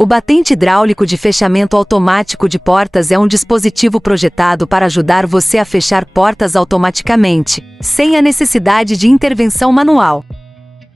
O batente hidráulico de fechamento automático de portas é um dispositivo projetado para ajudar você a fechar portas automaticamente, sem a necessidade de intervenção manual.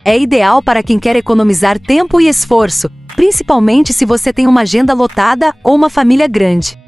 É ideal para quem quer economizar tempo e esforço, principalmente se você tem uma agenda lotada ou uma família grande.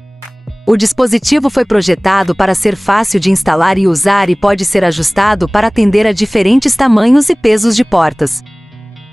O dispositivo foi projetado para ser fácil de instalar e usar e pode ser ajustado para atender a diferentes tamanhos e pesos de portas.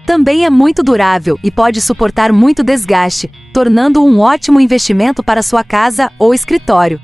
Também é muito durável e pode suportar muito desgaste, tornando um ótimo investimento para sua casa ou escritório.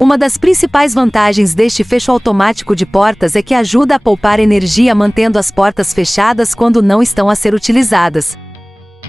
Uma das principais vantagens deste fecho automático de portas é que ajuda a poupar energia mantendo as portas fechadas quando não estão a ser utilizadas.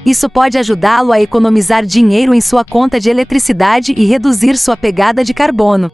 Isso pode ajudá-lo a economizar dinheiro em sua conta de eletricidade e reduzir sua pegada de carbono.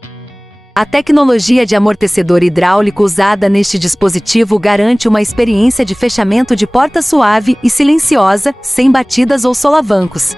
A tecnologia de amortecedor hidráulico usada neste dispositivo garante uma experiência de fechamento de porta suave e silenciosa, sem batidas ou solavancos.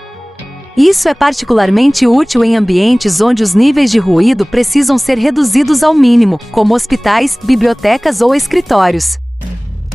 Isso é particularmente útil em ambientes onde os níveis de ruído precisam ser reduzidos ao mínimo, como hospitais, bibliotecas ou escritórios.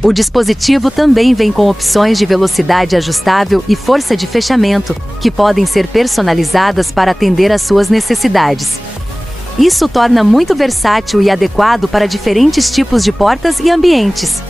O dispositivo também vem com opções de velocidade ajustável e força de fechamento, que podem ser personalizadas para atender às suas necessidades. Isso torna muito versátil e adequado para diferentes tipos de portas e ambientes.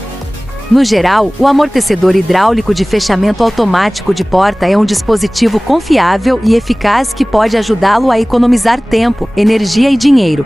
No geral, o amortecedor hidráulico de fechamento automático de porta é um dispositivo confiável e eficaz que pode ajudá-lo a economizar tempo, energia e dinheiro.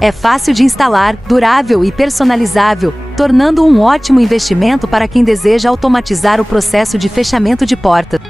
É fácil de instalar, durável e personalizável, tornando um ótimo investimento para quem deseja automatizar o processo de fechamento de porta.